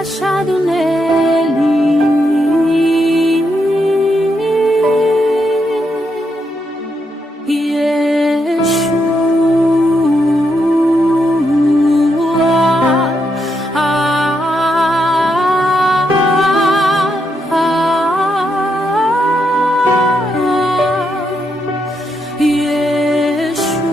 achado nele.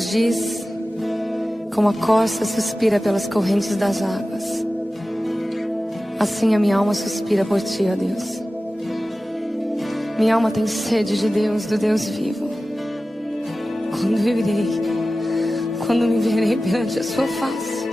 Deus diz: como a corça suspira pelas correntes das águas, assim a minha alma suspira por ti, ó Deus. Minha alma tem sede de Deus, do Deus vivo. Quando viverei, quando me verei perante a sua face.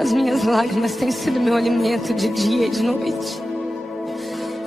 As minhas lágrimas têm sido meu alimento de dia e de noite.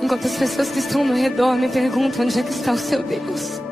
Enquanto as pessoas que estão ao meu redor me perguntam onde é que está o seu Deus.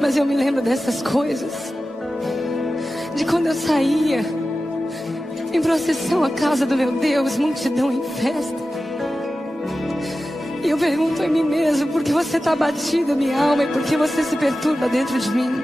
Mas eu me lembro dessas coisas. De quando eu saía em procissão à casa do meu Deus, multidão em festa. E eu pergunto em mim mesmo, por que você está batido, minha alma, e por que você se perturba dentro de mim?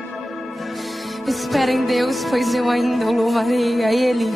Espera em Deus, pois eu ainda o louvarei a Ele,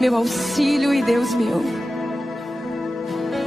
meu auxílio e Deus meu.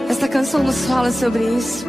Esta canção nos fala sobre isso,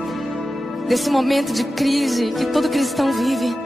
desse momento de crise que todo cristão vive.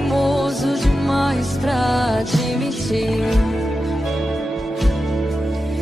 Teimoso demais pra admitir.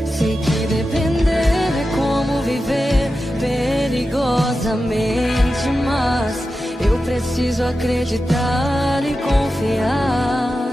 Sei que depender é como viver perigosamente, mas eu preciso acreditar e confiar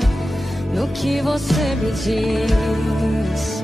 no que você me diz.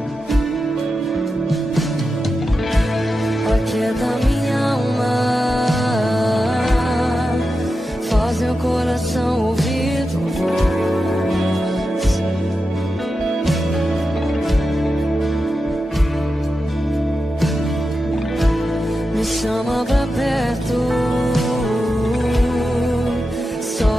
da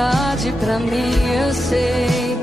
vontade pra mim, eu sei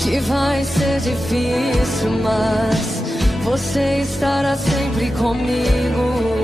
que vai ser difícil, mas você estará sempre comigo.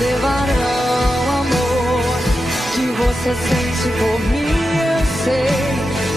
Levarão amor que você sente por mim. Eu sei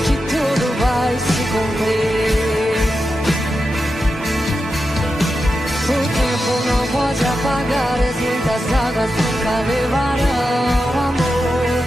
que tudo vai se cumprir. O tempo não pode apagar as muitas águas nunca levarão amor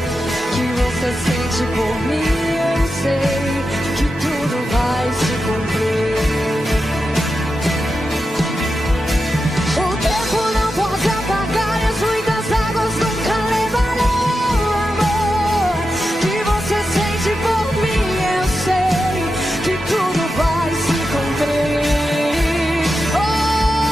que você sente por mim. Eu sei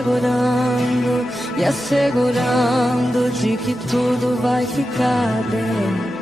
segurando, me assegurando de que tudo vai ficar bem.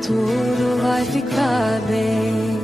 Tudo vai ficar bem.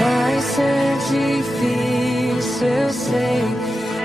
Vai ser difícil, eu sei,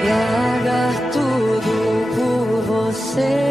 largar tudo por você.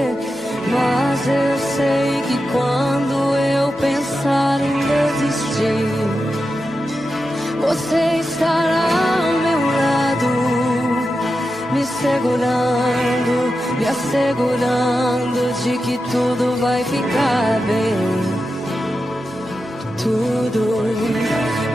Tudo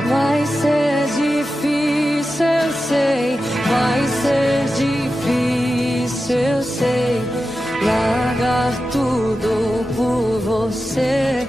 vai ser difícil, eu sei, vai ser difícil, eu sei, largar tudo por você.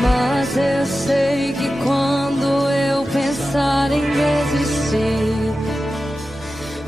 Mas eu sei que quando eu pensar em desistir,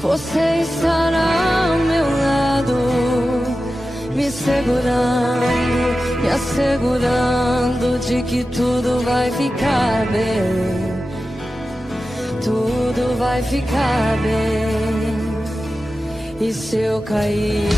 você estará ao meu lado, me segurando, me assegurando de que tudo vai ficar bem. Tudo vai ficar bem. E se eu cair,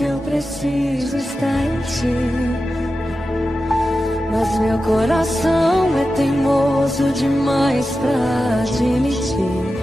que eu preciso está em ti. Mas meu coração é teimoso demais pra admitir.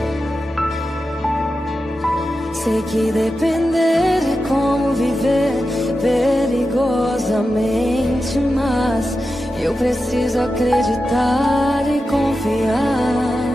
Sei que depender é como viver perigosamente, mas eu preciso acreditar e confiar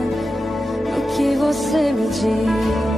no que você me diz.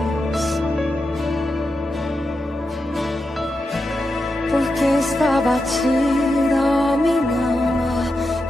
Está batida, ó minha alma,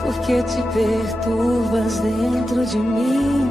porque te perturbas dentro de mim.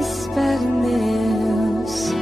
Espere em Deus.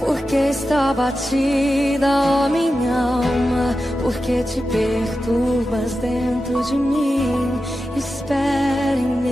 Porque está batida, ó minha alma, porque te perturbas dentro de mim. Espere em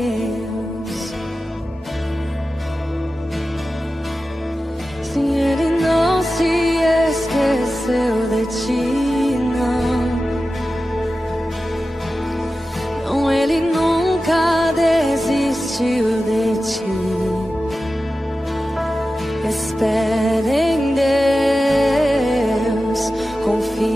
seu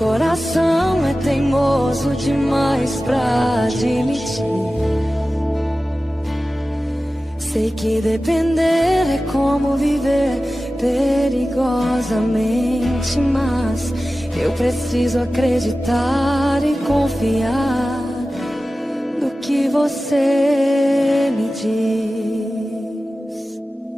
coração é teimoso demais pra admitir. Sei que depender é como viver perigosamente, mas eu preciso acreditar e confiar no que você me diz.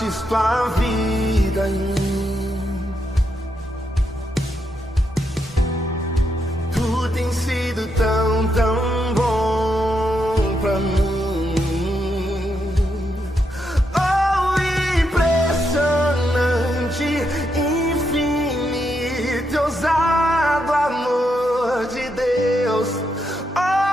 Soprastes tua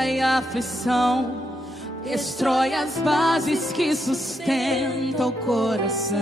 carga e aflição. Destrói as bases que sustentam o coração.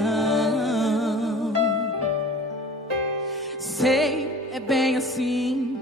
Sei, é bem assim.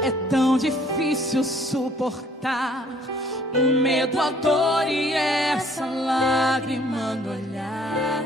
É tão difícil suportar o medo, a dor e essa lágrima no olhar.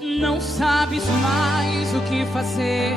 Não sabes mais o que fazer,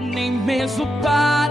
nem mesmo para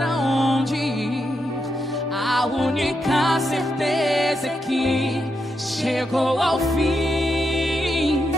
única certeza é que chegou ao fim.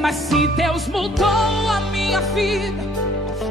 Mas se Deus mudou a minha vida,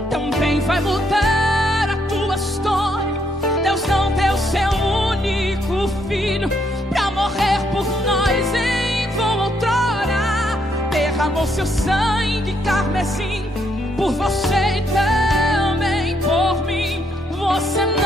também vai mudar a tua história. Deus não deu seu único filho para morrer por nós em vão outrora. Derramou seu sangue carmesim por você e também por mim. Você não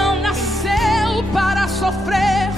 para sofrer.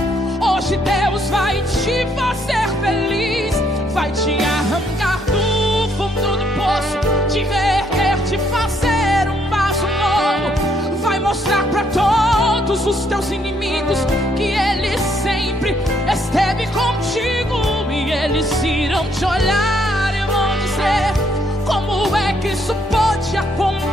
Hoje Deus vai te fazer feliz, vai te arrancar do fundo do poço, te reerguer, te fazer um vaso novo. Vai mostrar para todos os teus inimigos que Ele sempre esteve contigo e eles irão te olhar e vão dizer como é que isso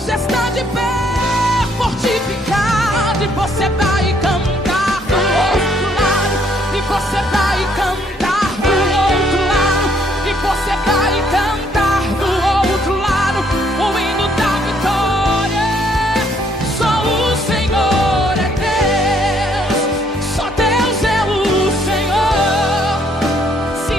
Você está de pé, fortificado e você vai.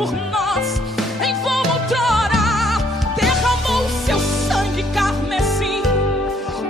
por nós em vão outrora derramou seu sangue carmesim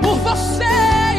por você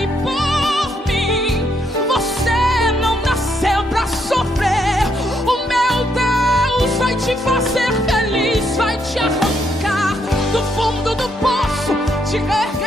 e por mim. Você não nasceu para sofrer. O meu Deus vai te fazer feliz, vai te arrancar do fundo do poço, te erguer.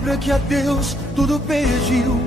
Lembra que a Deus tudo pediu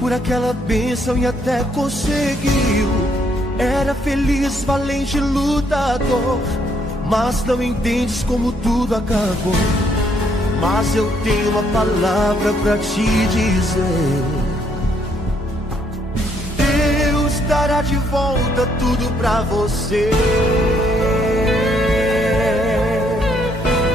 por aquela bênção e até conseguiu. Era feliz, valente, lutador, mas não entendes como tudo acabou. Mas eu tenho uma palavra pra te dizer. Deus dará de volta tudo pra você.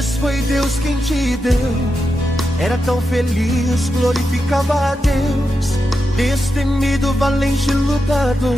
Tinhas foi Deus quem te deu. Era tão feliz, glorificava a Deus. Destemido, valente lutador.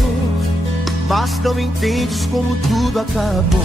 Mas não entendes como tudo acabou.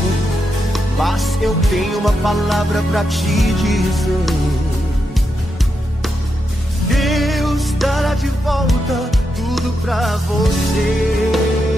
Mas eu tenho uma palavra pra te dizer. Deus dará de volta tudo pra você.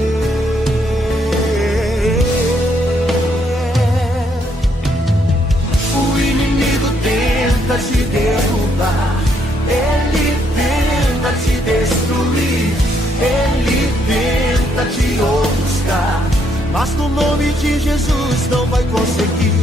Tenta te derrubar, ele tenta te destruir, ele tenta te ofuscar. Mas no nome de Jesus não vai conseguir.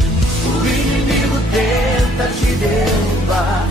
O inimigo tenta te derrubar,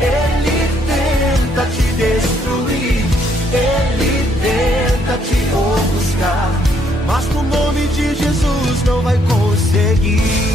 ele tenta te destruir, ele tenta te ofuscar. Mas no nome de Jesus não vai conseguir.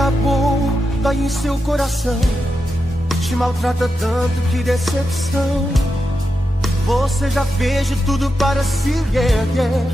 Acabou dói em seu coração, te maltrata tanto que decepção. Você já fez de tudo para se erguer.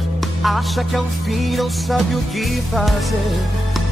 Acha que é o fim, não sabe o que fazer.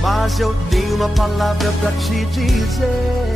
Mas eu tenho uma palavra pra te dizer.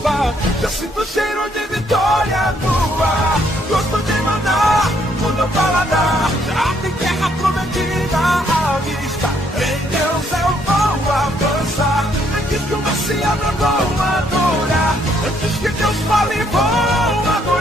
Jeová. Já sinto o cheiro de vitória no ar, gosto de mandar no meu paladar. Já tem terra prometida à vista, em Deus eu vou avançar. Antes que o Messias eu vou adorar, antes que Deus fale, vou adorar.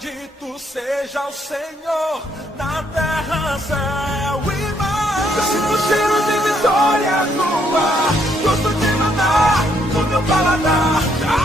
Bendito seja o Senhor na terra, céu e mar. Eu sinto cheiro de vitória no ar, gosto de mandar no meu paladar.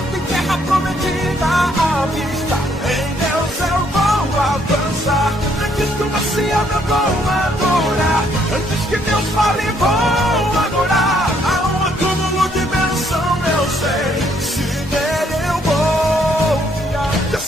Tem terra prometida à vista, em Deus eu vou avançar. Antes que o Messias eu vou adorar, antes que Deus fale, vou adorar. Há um acúmulo de bênção, eu sei,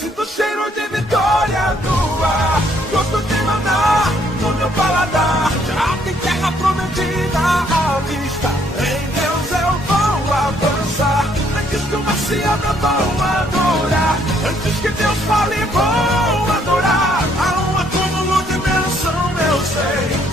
sinto cheiro de vitória no ar, gosto de mandar no meu paladar. Já tem terra prometida à vista, em Deus eu vou avançar. Antes que o Messias eu vou adorar, antes que Deus fale, vou adorar. Há um acúmulo de bênção, eu sei,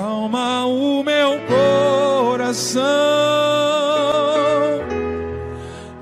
Acalma o meu coração,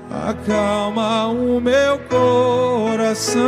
acalma o meu coração.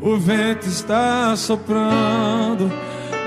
O vento está soprando,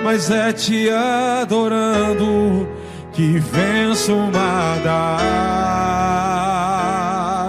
mas é te adorando que venço o mar da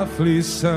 aflição.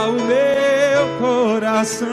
Acalma o meu coração.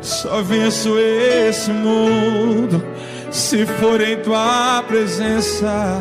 Só venço esse mundo se for em tua presença.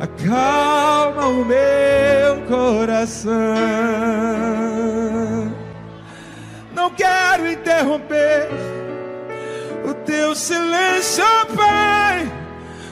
Acalma o meu coração. Não quero interromper o teu silêncio, Pai,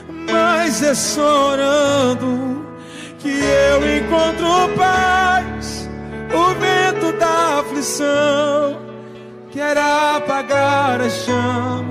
mas é só orando que eu encontro paz. O vento da aflição quer apagar a chama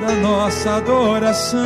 da nossa adoração.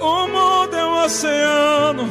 O mundo é um oceano,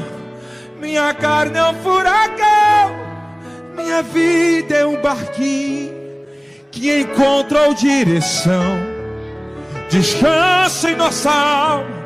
minha carne é um furacão, minha vida é um barquinho que encontrou direção. Descansa em nossa alma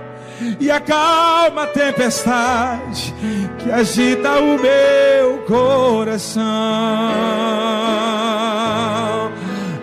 e acalma a tempestade que agita o meu coração.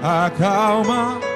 Acalma.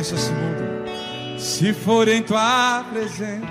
Vença esse mundo se for em tua presença.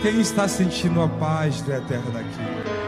Quem está sentindo a paz do eterno daqui?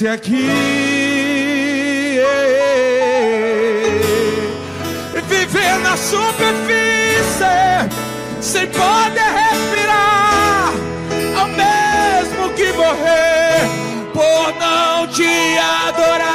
Estivesse aqui. Viver na superfície sem poder respirar, ao mesmo que morrer por não te adorar.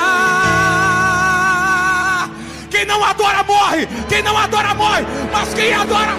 Quem não adora morre, quem não adora morre, mas quem adora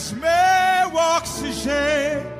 És meu oxigênio,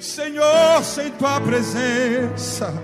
Senhor, sem tua presença,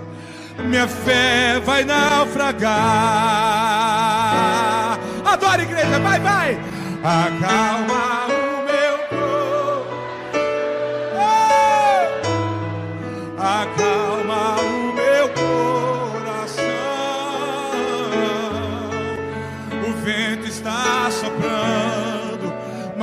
minha fé vai naufragar. Adora, igreja, vai, vai. Acalma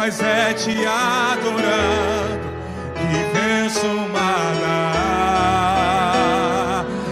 mas é te adorando que venço uma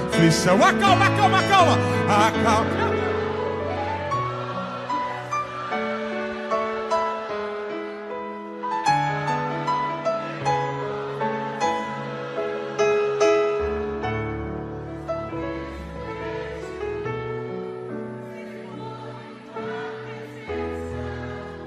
aflição. Acalma, acalma, acalma, acalma.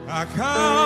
Acalma o meu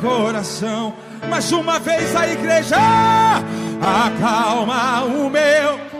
coração. Mais uma vez a igreja. Acalma o meu.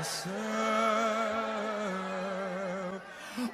coração.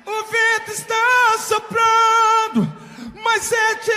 O vento está soprando, mas é te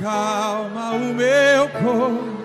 Acalma o meu corpo.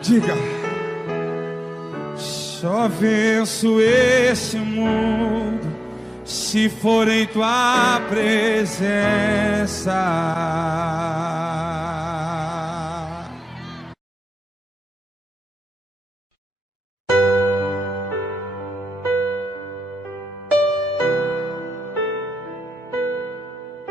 Diga. Só venço esse mundo se for em tua presença.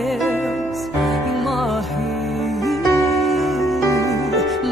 Deus e morre.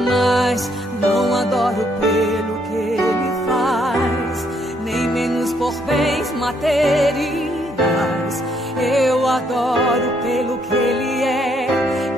Mas não adoro pelo que ele faz, nem menos por bens materiais. Eu adoro pelo que ele é,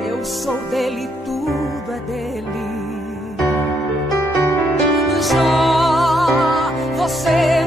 eu sou dele, tudo é dele. Jó, você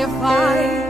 If vai.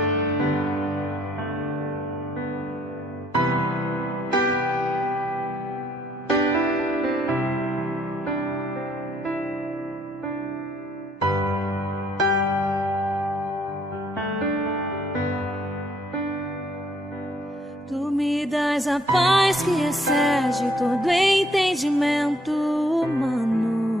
Paz que excede todo entendimento humano.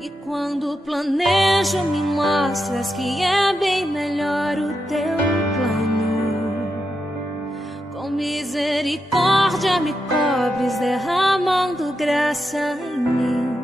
E quando planejo, me mostras que é bem melhor o teu plano. Com misericórdia me cobres, derramando graça em mim.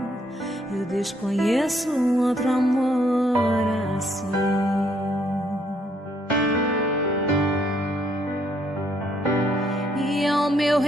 Eu desconheço um outro amor assim.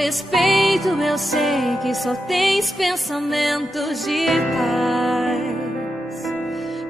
Respeito, eu sei que só tens pensamentos de paz.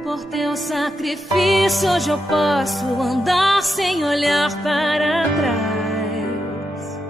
Por teu sacrifício, hoje eu posso andar sem olhar para trás.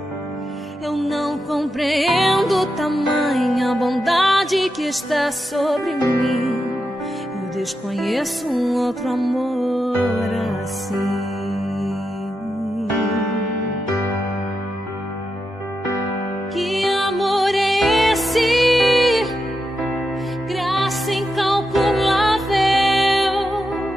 Eu não compreendo tamanha bondade que está sobre mim. Eu desconheço um outro amor assim.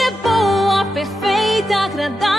É boa, perfeita, agradável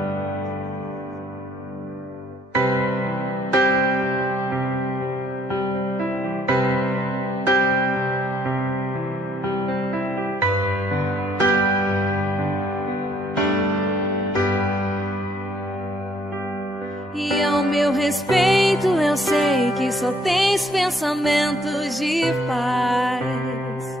tens pensamentos de paz.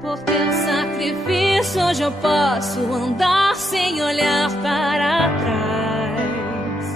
Por teu sacrifício, hoje eu posso andar sem olhar para trás.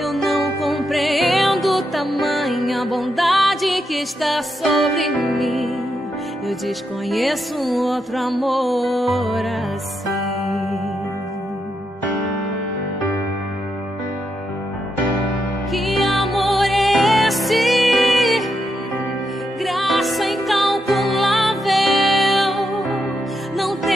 Eu não compreendo tamanha bondade que está sobre mim. Eu desconheço um outro amor assim.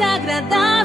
Perfeita,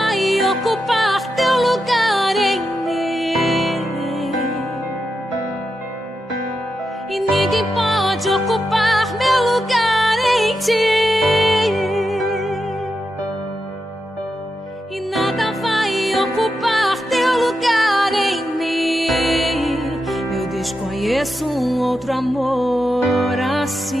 conheço um outro amor assim.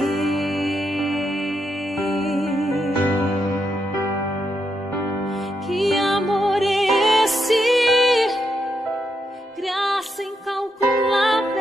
Que amor é esse? Graça incalculável.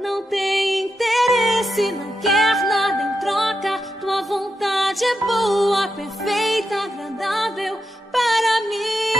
Não tem interesse, não quer nada em troca. Tua vontade é boa, perfeita, agradável para mim.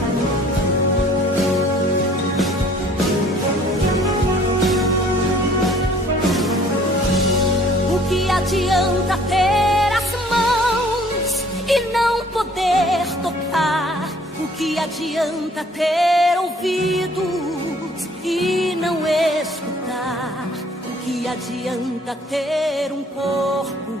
adianta ter ouvidos e não escutar? O que adianta ter um corpo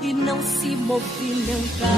e não se movimentar?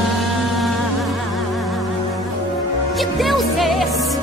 Que Deus é esse?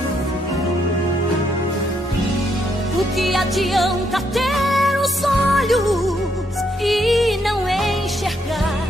O que adianta ter os olhos e não enxergar?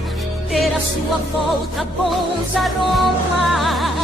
Ter a sua volta bons aromas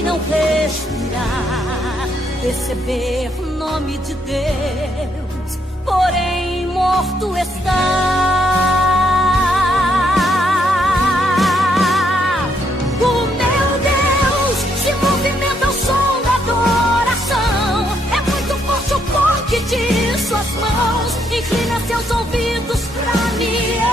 e não respirar, receber o nome de Deus, porém morto está.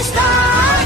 está.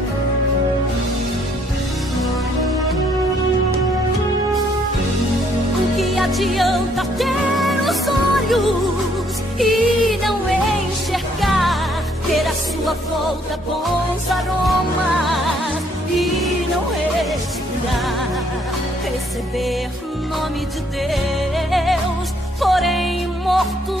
receber nome de Deus, porém morto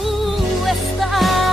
está.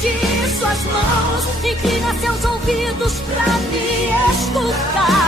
de suas mãos, inclina seus ouvidos pra me escutar.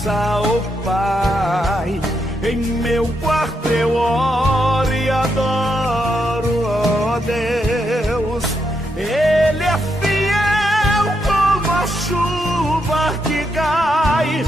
Abraça o pai. Em meu quarto eu oro e adoro, ó Deus. Ele é fiel como a chuva que cai,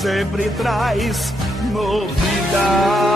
sempre traz novidades.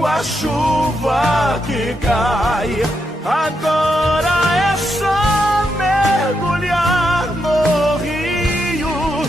Com a chuva que cai. Agora é só mergulhar no rio,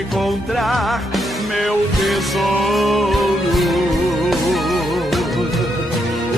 encontrar meu tesouro.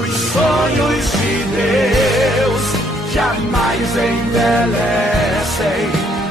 Os sonhos de Deus jamais envelhecem.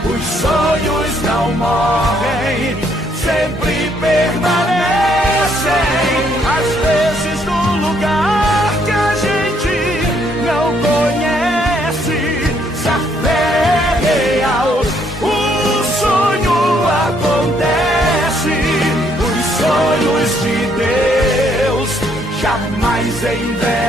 Os sonhos não morrem, sempre permanecem.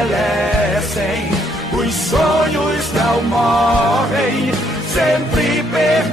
Envelhecem. Os sonhos não morrem, sempre permanecem.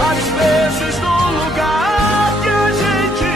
Às vezes no lugar que a gente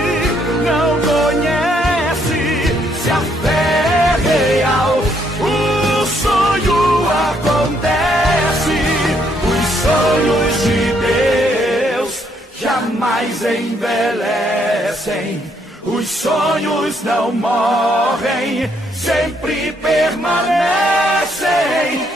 não conhece, se a fé é real, o sonho acontece. Os sonhos de Deus jamais envelhecem. Os sonhos não morrem, sempre permanecem.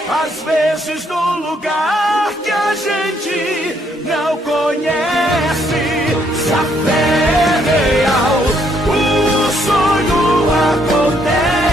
Às vezes no lugar que a gente não conhece. Se a fé real, o sonho acontece.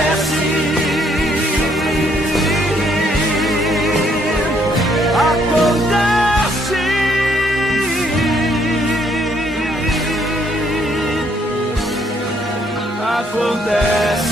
acontece.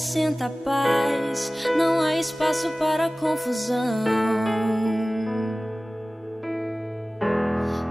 acrescenta paz, não há espaço para confusão.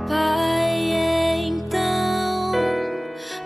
Pai, então,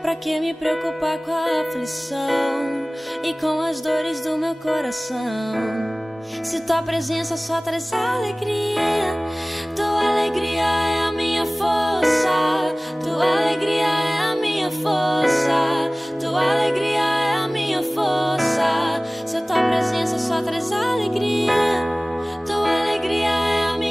para que me preocupar com a aflição e com as dores do meu coração? Se tua presença só traz alegria, tua alegria é a minha força, tua alegria é a minha força, tua alegria outras alegrias.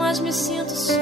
mais me sinto só.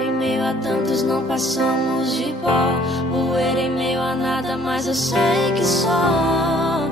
Em meio a tantos não passamos de pó. Poeira em meio a nada, mas eu sei que só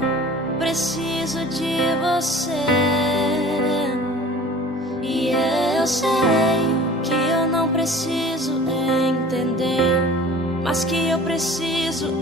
preciso de você. E eu sei que eu não preciso entender mas que eu preciso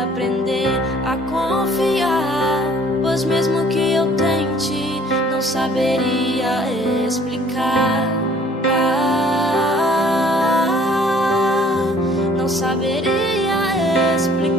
aprender a confiar. Pois mesmo que eu tente, não saberia explicar. Não saberia explicar.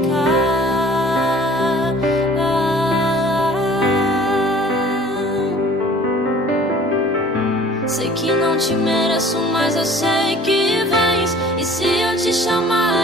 Sei que não te mereço, mas eu sei que vens. E se eu te chamar?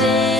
Meu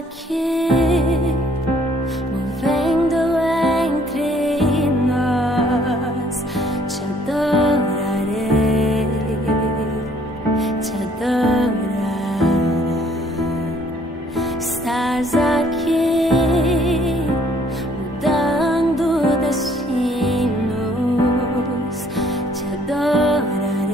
Estás aqui,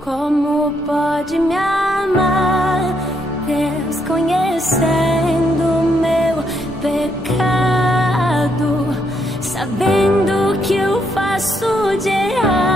Como pode me amar desconhecendo meu pecado, sabendo que eu faço de errado?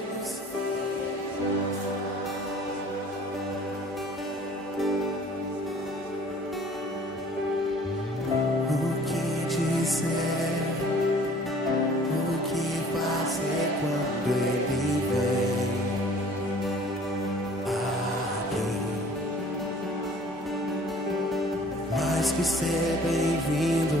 que ser bem-vindo,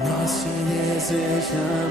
nós te desejamos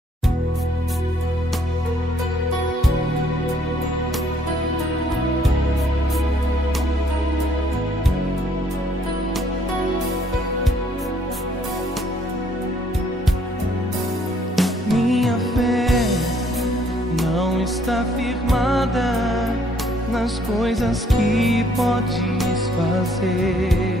As coisas que podes fazer.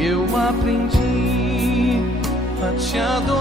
Eu aprendi a te adorar.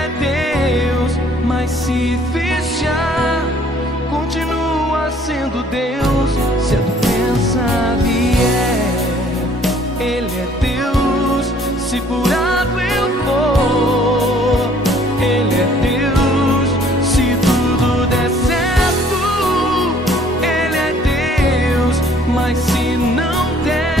mas se não der.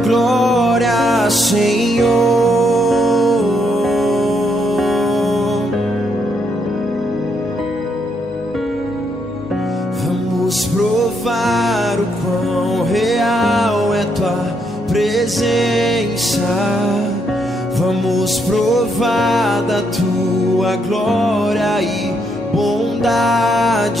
temos provado a tua glória e bondade.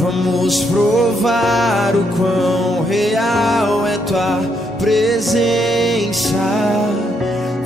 Vamos provar o quão real é tua presença.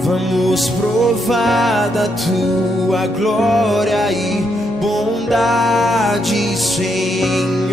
Vamos provar da tua glória e bondade, Senhor.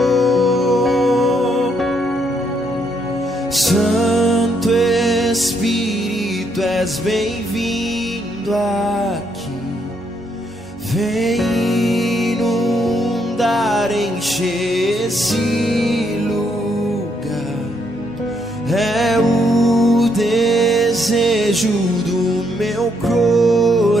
desejo do meu coração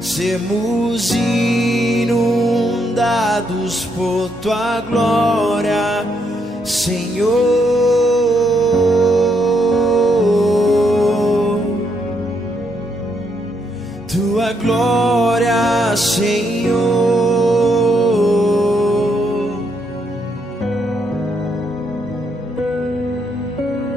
sermos inundados por tua glória, Senhor.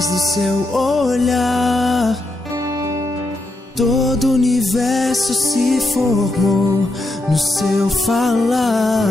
mais do seu olhar. Todo o universo se formou no seu falar.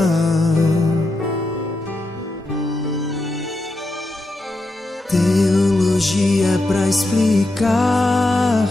Teologia pra explicar,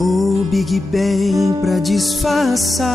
ou Big Bang pra disfarçar.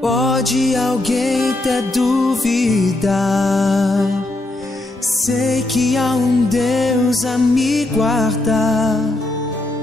Pode alguém até duvidar? Sei que há um Deus a me guardar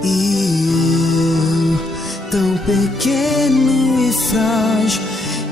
e eu, tão pequeno e frágil,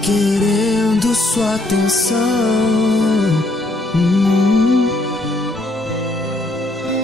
querendo sua atenção. Hum.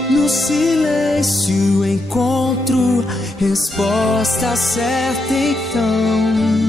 No silêncio encontro resposta certa então.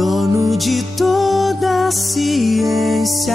dono de toda a ciência,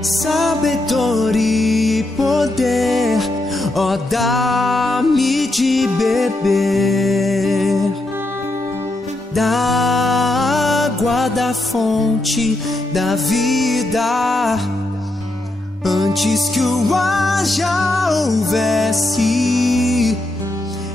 sabedoria e poder, ó, dá-me de beber da água da fonte da vida. Antes que o ar já houvesse,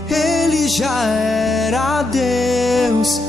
ele já era Deus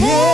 yeah.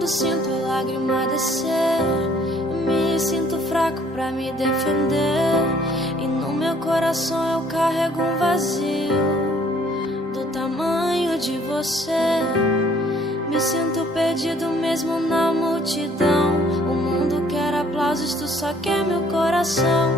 Quando sinto a lágrima descer, me sinto fraco pra me defender. E no meu coração eu carrego um vazio do tamanho de você. Me sinto perdido mesmo na multidão. O mundo quer aplausos, tu só quer meu coração.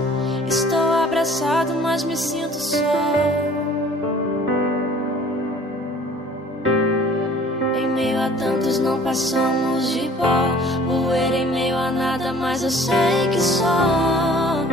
Estou abraçado, mas me sinto só. Passamos de pó. Poeira em meio a nada, mas eu sei que só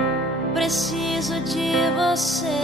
preciso de você.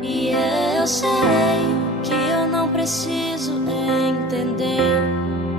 E eu sei que eu não preciso entender,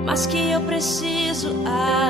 mas que eu preciso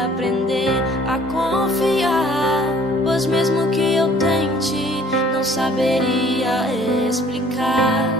aprender a confiar. Pois mesmo que eu tente, não saberia explicar.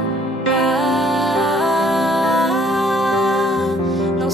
Ah,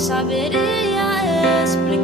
saberia explicar.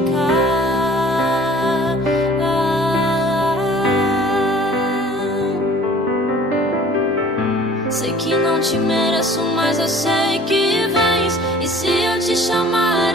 Sei que não te mereço, mas eu sei que vens. E se eu te chamar,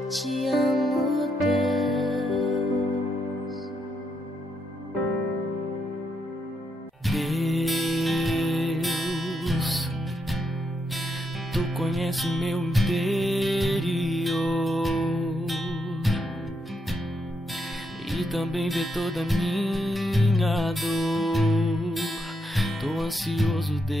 Ansioso, Deus,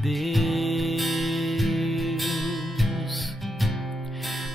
Deus,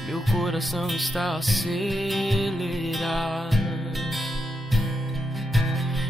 meu coração está acelerado.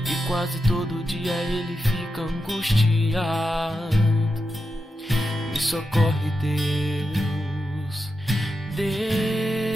E quase todo dia ele fica angustiado. Me socorre, Deus, Deus.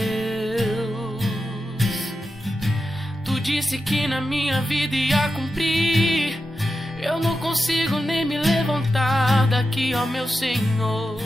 Disse que na minha vida ia cumprir. Eu não consigo nem me levantar daqui, ó meu Senhor.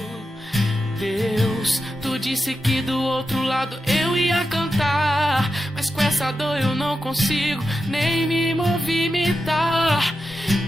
Deus, tu disse que do outro lado eu ia cantar, mas com essa dor eu não consigo nem me movimentar.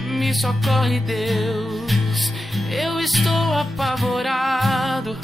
Me socorre, Deus, eu estou apavorado.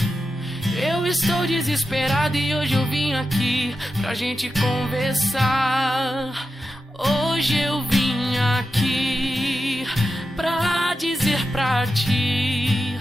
Eu estou desesperado e hoje eu vim aqui pra gente conversar. Hoje eu vim aqui pra dizer pra ti: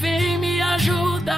vem me ajudar,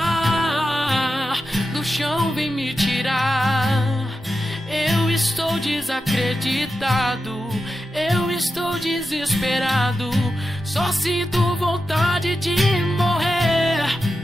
do chão vem me tirar. Eu estou desacreditado, eu estou desesperado, só sinto vontade de morrer.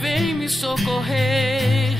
Vem me socorrer.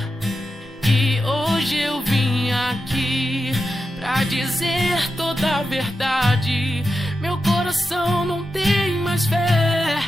E hoje eu vim aqui pra dizer toda a verdade. Meu coração não tem mais fé.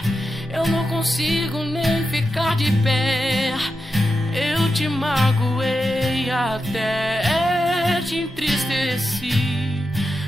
Eu não consigo nem ficar de pé. Eu te magoei até te entristeci.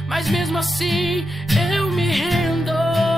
Mas mesmo assim eu me rendo.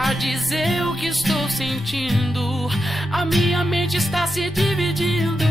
Pra dizer o que estou sentindo. A minha mente está se dividindo.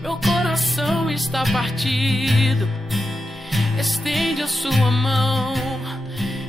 Meu coração está partido. Estende a sua mão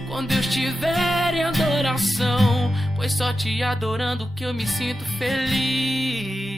quando eu estiver em adoração, pois só te adorando que eu me sinto feliz.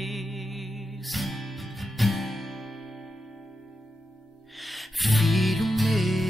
Filho meu,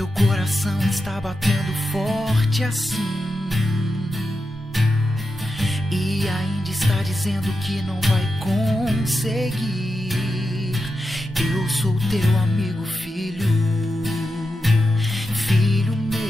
teu coração está batendo forte assim? E ainda está dizendo que não vai conseguir. Eu sou teu amigo, filho. Filho meu.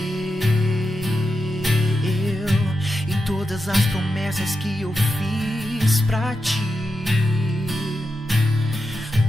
E todas as promessas que eu fiz pra ti.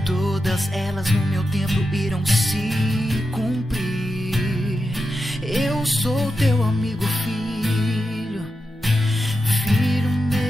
Todas elas no meu tempo irão se cumprir. Eu sou teu amigo, filho. Filho meu.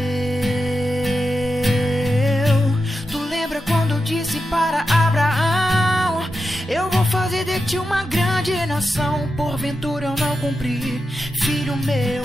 Tu lembra quando eu disse para Abraão: Eu vou fazer de ti uma grande nação. Porventura eu não cumpri, filho meu.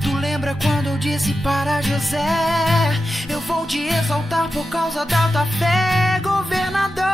Tu lembra quando eu disse para José: Eu vou te exaltar por causa da tua fé, governador.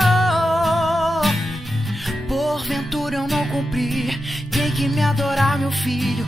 Porventura eu não cumpri, tem que me adorar, meu filho.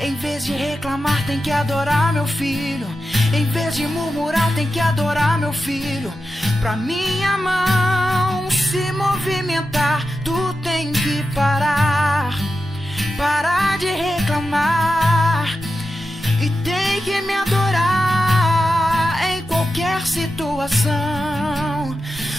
Em vez de reclamar, tem que adorar, meu filho. Em vez de murmurar, tem que adorar, meu filho. Pra minha mão se movimentar, tu tem que parar. Parar de reclamar. E tem que me adorar em qualquer situação.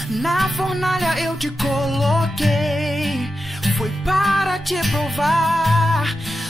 Na fornalha eu te coloquei, foi para te provar.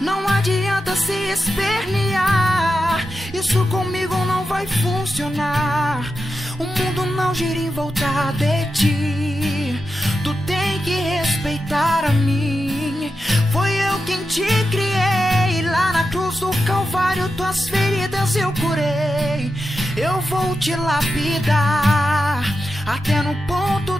Não adianta se espernear, isso comigo não vai funcionar. O mundo não gira em volta de ti. Tu tem que respeitar a mim. Foi eu quem te criei. Lá na cruz do Calvário, tuas feridas eu curei. Eu vou te lapidar até no ponto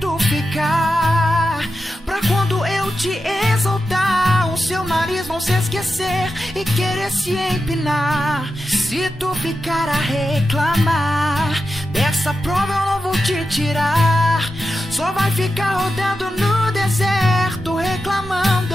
tu ficar. Pra quando eu te exaltar, o seu nariz não se esquecer e querer se empinar. Se tu ficar a reclamar, dessa prova eu não vou te tirar. Só vai ficar rodando no deserto reclamando.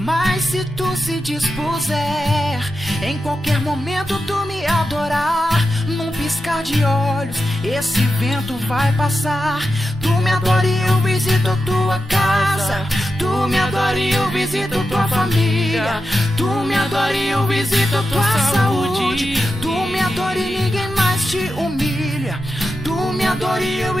Mas se tu se dispuser, em qualquer momento tu me adorar, num piscar de olhos, esse vento vai passar. Tu me adora e eu visito tua casa. Tu me adora e eu visito tua família. Tu me adora e eu visito tua saúde. Tu me adora e ninguém mais te humilha. Tu me adora e eu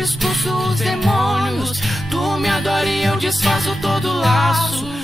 expulso os demônios. Tu me adora e eu desfaço todo laço.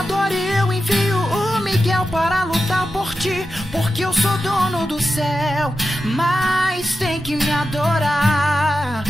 Adora e eu envio o Miguel para lutar por ti, porque eu sou dono do céu. Mas tem que me adorar,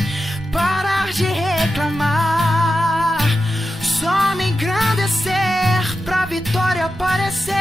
parar de reclamar, só me engrandecer pra vitória aparecer.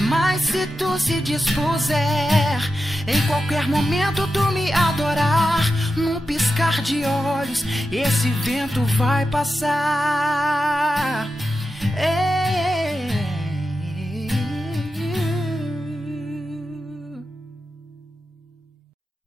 Mas se tu se dispuser, em qualquer momento tu me adorar, num piscar de olhos, esse vento vai passar.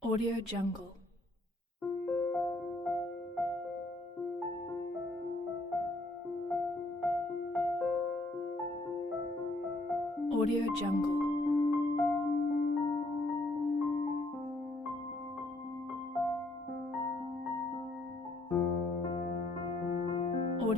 Jungle. Audio Jungle. Audio Jungle.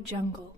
Jungle.